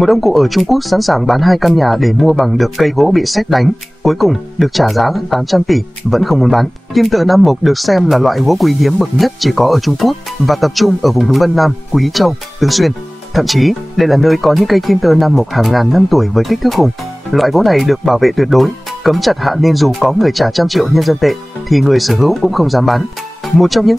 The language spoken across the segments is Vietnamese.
Một ông cụ ở Trung Quốc sẵn sàng bán hai căn nhà để mua bằng được cây gỗ bị sét đánh, cuối cùng được trả giá hơn 800 tỷ, vẫn không muốn bán. Kim tự Nam Mộc được xem là loại gỗ quý hiếm bậc nhất chỉ có ở Trung Quốc và tập trung ở vùng núi Vân Nam, Quý Châu, Tứ Xuyên. Thậm chí, đây là nơi có những cây kim tơ Nam Mộc hàng ngàn năm tuổi với kích thước khủng. Loại gỗ này được bảo vệ tuyệt đối, cấm chặt hạ nên dù có người trả trăm triệu nhân dân tệ thì người sở hữu cũng không dám bán. Một trong những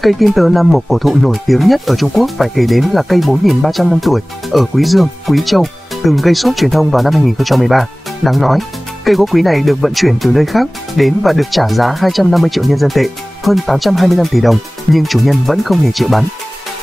cây kim tơ Nam Mộc cổ thụ nổi tiếng nhất ở Trung Quốc phải kể đến là cây 4.300 năm tuổi ở Quý Dương, Quý Châu, từng gây sốt truyền thông vào năm 2013. Đáng nói, cây gỗ quý này được vận chuyển từ nơi khác đến và được trả giá 250 triệu nhân dân tệ, hơn 825 tỷ đồng, nhưng chủ nhân vẫn không hề chịu bán.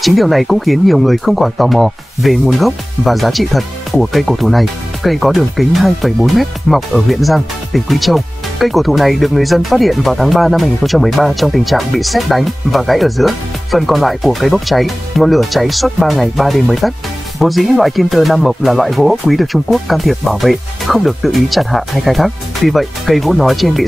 Chính điều này cũng khiến nhiều người không khỏi tò mò về nguồn gốc và giá trị thật của cây cổ thụ này. Cây có đường kính 2,4 m mọc ở huyện Giang, tỉnh Quý Châu. Cây cổ thụ này được người dân phát hiện vào tháng 3 năm 2013 trong tình trạng bị sét đánh và gãy ở giữa. Phần còn lại của cây bốc cháy, ngọn lửa cháy suốt 3 ngày 3 đêm mới tắt. Vốn dĩ loại kim tơ Nam Mộc là loại gỗ quý được Trung Quốc can thiệp bảo vệ, không được tự ý chặt hạ hay khai thác. Tuy vậy, cây gỗ nói trên bị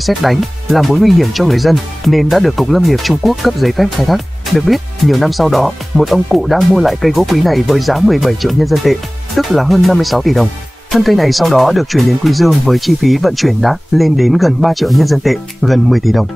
sét đánh, làm mối nguy hiểm cho người dân nên đã được Cục Lâm nghiệp Trung Quốc cấp giấy phép khai thác. Được biết, nhiều năm sau đó, một ông cụ đã mua lại cây gỗ quý này với giá 17 triệu nhân dân tệ, tức là hơn 56 tỷ đồng. Thân cây này sau đó được chuyển đến Quy Dương với chi phí vận chuyển đã lên đến gần 3 triệu nhân dân tệ, gần 10 tỷ đồng.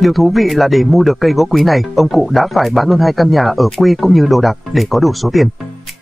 Điều thú vị là để mua được cây gỗ quý này, ông cụ đã phải bán luôn hai căn nhà ở quê cũng như đồ đạc để có đủ số tiền.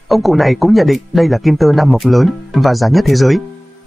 Ông cụ này cũng nhận định đây là kim tơ nam mộc lớn và giá nhất thế giới.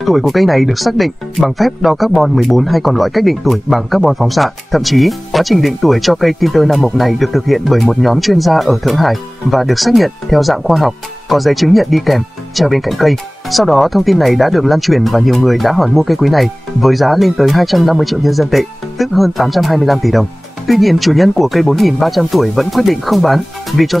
Tuổi của cây này được xác định bằng phép đo carbon 14 hay còn gọi cách định tuổi bằng carbon phóng xạ. Thậm chí, quá trình định tuổi cho cây kim tơ nam mộc này được thực hiện bởi một nhóm chuyên gia ở Thượng Hải và được xác nhận theo dạng khoa học, có giấy chứng nhận đi kèm, treo bên cạnh cây. Sau đó thông tin này đã được lan truyền và nhiều người đã hỏi mua cây quý này với giá lên tới 250 triệu nhân dân tệ, tức hơn 825 tỷ đồng. Tuy nhiên, chủ nhân của cây 4.300 tuổi vẫn quyết định không bán vì cho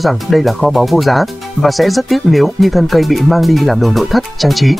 rằng đây là kho báu vô giá và sẽ rất tiếc nếu như thân cây bị mang đi làm đồ nội thất, trang trí.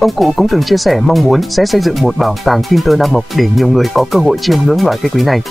Ông cụ cũng từng chia sẻ mong muốn sẽ xây dựng một bảo tàng kim tơ nam mộc để nhiều người có cơ hội chiêm ngưỡng loại cây quý này.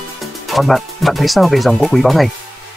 Còn bạn, bạn thấy sao về dòng gỗ quý báu này?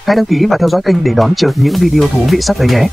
Hãy đăng ký và theo dõi kênh để đón chờ những video thú vị sắp tới nhé!